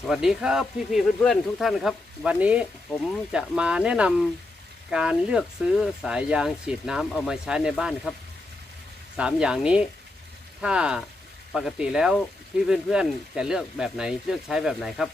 สวัสดีครับพี่ๆเพื่อนๆทุกท่านครับ วันนี้ผมจะมาแนะนำการเลือกซื้อสายยางฉีดน้ำเอามาใช้ในบ้านครับสามอย่างนี้ ถ้าปกติแล้วพี่เพื่อนๆจะเลือกแบบไหนเลือกใช้แบบไหนครับ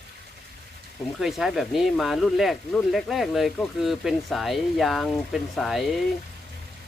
ผมเคยใช้แบบนี้มารุ่นแรกรุ่นแรก ๆ เลยก็คือเป็นสายยางเป็นสาย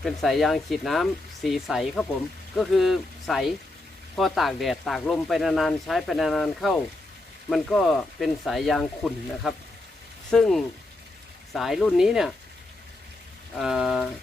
เป็นสายยางฉีดน้ำสีใสครับผม ก็คือใสพอตากแดดตากลมไปนานๆใช้ไปนานๆเข้า มันก็เป็นสายยางขุ่นนะครับ ซึ่งสายรุ่นนี้เนี่ย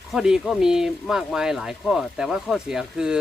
ข้อดีก็มีมากมายหลายข้อ แต่ว่าข้อเสียคือ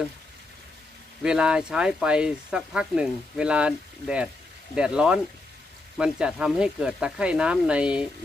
เวลาใช้ไปสักพักหนึ่ง เวลาแดดแดดร้อน มันจะทำให้เกิดตะไคร่น้ำใน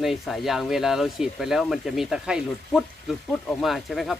ในสายยางเวลาเราฉีดไปแล้ว มันจะมีตะไคร่หลุดปุ๊ดหลุดปุ๊ดออกมาใช่ไหมครับ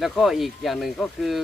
แล้วก็อีกอย่างหนึ่งก็คือ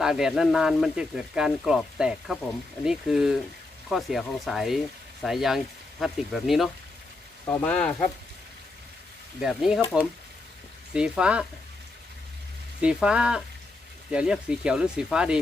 ตากแดดนานๆ มันจะเกิดการกรอบแตกครับผม อันนี้คือ ข้อเสียของสายสายยางพลาสติกแบบนี้เนาะต่อมาครับ แบบนี้ครับผม สีฟ้า สีฟ้าจะเรียกสีเขียวหรือสีฟ้าดี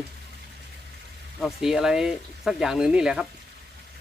เอาสีอะไรสักอย่างหนึ่งนี่แหละครับ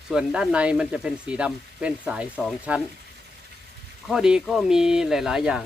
ส่วนด้านในมันจะเป็นสีดำเป็นสายสองชั้น ข้อดีก็มีหลาย ๆ อย่าง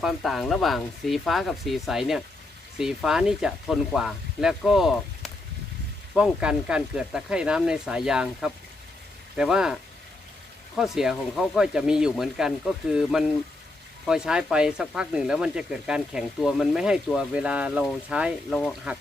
ความต่างระหว่างสีฟ้ากับสีใสเนี่ย สีฟ้านี่จะทนกว่า และก็ ป้องกันการเกิดตะไคร่น้ำในสายยางครับ แต่ว่าข้อเสียของเขาก็จะมีอยู่เหมือนกัน ก็คือมันพอใช้ไปสักพักหนึ่งแล้วมันจะเกิดการแข็งตัว มันไม่ให้ตัวเวลาเราใช้เราหัก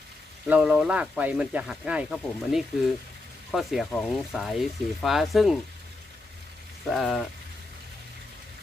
เราเราลากไปมันจะหักง่ายครับผม อันนี้คือข้อเสียของสายสีฟ้าซึ่ง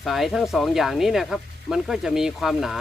สายทั้งสองอย่างนี้นะครับ มันก็จะมีความหนา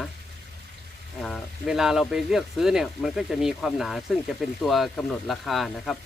เวลาเราไปเลือกซื้อเนี่ยมันก็จะมีความหนาซึ่งจะเป็นตัวกำหนดราคานะครับ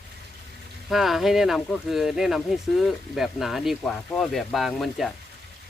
ถ้าให้แนะนำก็คือแนะนำให้ซื้อแบบหนาดีกว่า เพราะว่าแบบบางมันจะ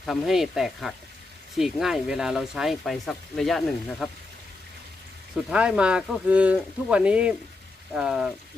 ทำให้แตกหักฉีกง่าย เวลาเราใช้ไปสักระยะหนึ่งนะครับ สุดท้ายมาก็คือทุกวันนี้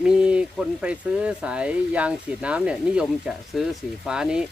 มีคนไปซื้อสายยางฉีดน้ำเนี่ยนิยมจะซื้อสีฟ้านี้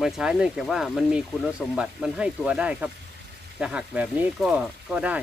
มาใช้เนื่องจากว่ามันมีคุณสมบัติมันให้ตัวได้ครับ จะหักแบบนี้ก็ก็ได้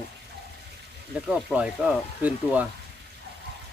แล้วก็ปล่อยก็คืนตัว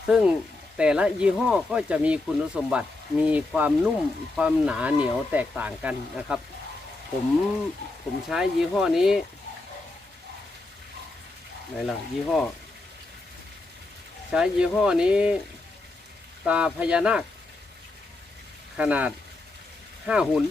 ซึ่งแต่ละยี่ห้อก็จะมีคุณสมบัติมีความนุ่มความหนาเหนียวแตกต่างกันนะครับ ผมผมใช้ยี่ห้อนี้ไหนล่ะยี่ห้อ ใช้ยี่ห้อนี้ ตาพญานาค ขนาดห้าหุน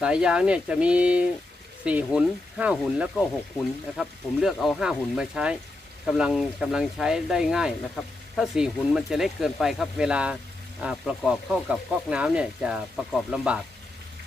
สายยางเนี่ยจะมี สี่หุนห้าหุนแล้วก็หกหุนนะครับ ผมเลือกเอาห้าหุนมาใช้กำลังกำลังใช้ได้ง่ายนะครับ ถ้าสี่หุนมันจะเล็กเกินไปครับ เวลาประกอบเข้ากับก๊อกน้ำเนี่ยจะประกอบลำบาก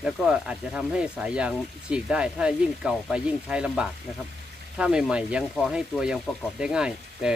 แล้วก็อาจจะทำให้สายยางฉีกได้ ถ้ายิ่งเก่าไปยิ่งใช้ลำบากนะครับ ถ้าใหม่ๆ ยังพอให้ตัวยังประกอบได้ง่าย แต่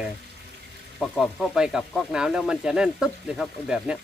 ประกอบเข้าไปกับก๊อกน้ำแล้วมันจะแน่นตึ๊บเลยครับแบบเนี้ย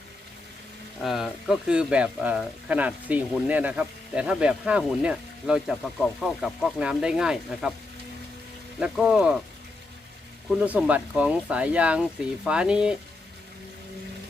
เอ่อก็คือแบบเอ่อขนาด 4 หุ่นเนี่ยนะครับ แต่ถ้าแบบ 5 หุ่นเนี่ย เราจะประกอบเข้ากับก๊อกน้ำได้ง่ายนะครับ แล้วก็คุณสมบัติของสายยางสีฟ้านี้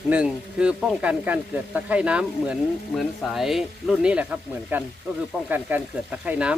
หนึ่งคือป้องกันการเกิดตะไคร่น้ำเหมือนเหมือนสายรุ่นนี้แหละครับเหมือนกันก็คือป้องกันการเกิดตะไคร่น้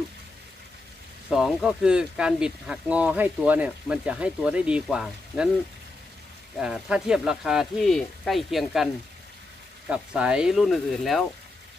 ำสองก็คือการบิดหักงอให้ตัวเนี่ยมันจะให้ตัวได้ดีกว่า นั้นถ้าเทียบราคาที่ใกล้เคียงกันกับสายรุ่นอื่นๆแล้ว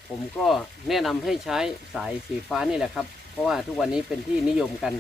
ผมก็แนะนำให้ใช้สายสีฟ้านี่แหละครับ เพราะว่าทุกวันนี้เป็นที่นิยมกัน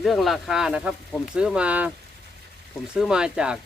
เรื่องราคานะครับ ผมซื้อมา ผมซื้อมาจาก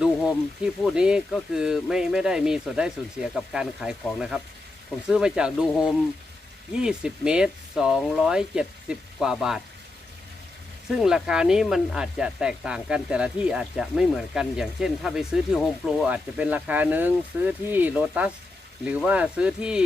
ดูโฮมที่พูดนี้ก็คือไม่ไม่ได้มีส่วนได้ส่วนเสียกับการขายของนะครับ ผมซื้อมาจากดูโฮม20 เมตร 270 กว่าบาท ซึ่งราคานี้มันอาจจะแตกต่างกันแต่ละที่อาจจะไม่เหมือนกันอย่างเช่น ถ้าไปซื้อที่โฮมโปรอาจจะเป็นราคาหนึ่งซื้อที่โ o ตัส หรือว่าซื้อที่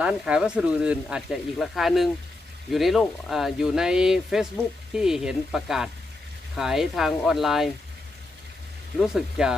ร้านขายวัสดุอื่นอาจจะอีกราคาหนึ่งอยู่ในโลกออยู่ใน Facebook ที่เห็นประกาศขายทางออนไลน์ รู้สึกจะ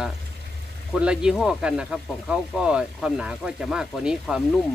คนละยี่ห้อกันนะครับ ของเขาก็ความหนาก็จะมากกว่านี้ ความนุ่ม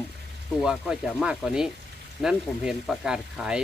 ตัวก็จะมากกว่านี้ นั้นผมเห็นประกาศขาย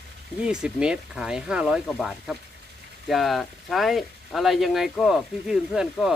20 เมตรขาย 500 กว่าบาทครับ จะใช้อะไรยังไงก็พี่ๆเพื่อนๆก็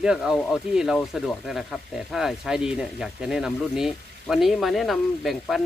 เลือกเอาเอาที่เราสะดวกนั่นะครับ แต่ถ้าใช้ดีเนี่ยอยากจะแนะนำรุ่นนี้ วันนี้มาแนะนำแบ่งปัน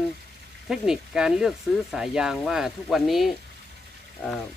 เทคนิคการเลือกซื้อสายยางว่าทุกวันนี้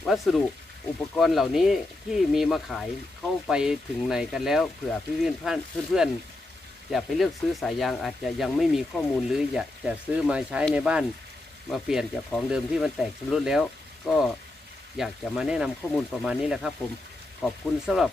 วัสดุอุปกรณ์เหล่านี้ที่มีมาขายเข้าไปถึงไหนกันแล้วเผื่อพี่ๆเพื่อนๆจะไปเลือกซื้อสายยางอาจจะยังไม่มีข้อมูลหรืออยากจะซื้อมาใช้ในบ้าน มาเปลี่ยนจากของเดิมที่มันแตกชำรุดแล้ว ก็อยากจะมาแนะนำข้อมูลประมาณนี้แหละครับ ผมขอบคุณสำหรับ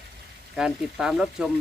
การติดตามรับชม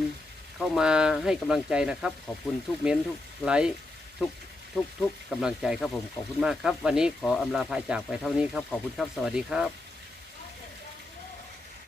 เข้ามาให้กำลังใจนะครับ ขอบคุณทุกเม้นทุกไลค์ทุกทุกทุกกำลังใจครับผมขอบคุณมากครับ วันนี้ขออำลาพายจากไปเท่านี้ครับ ขอบคุณครับ สวัสดีครับ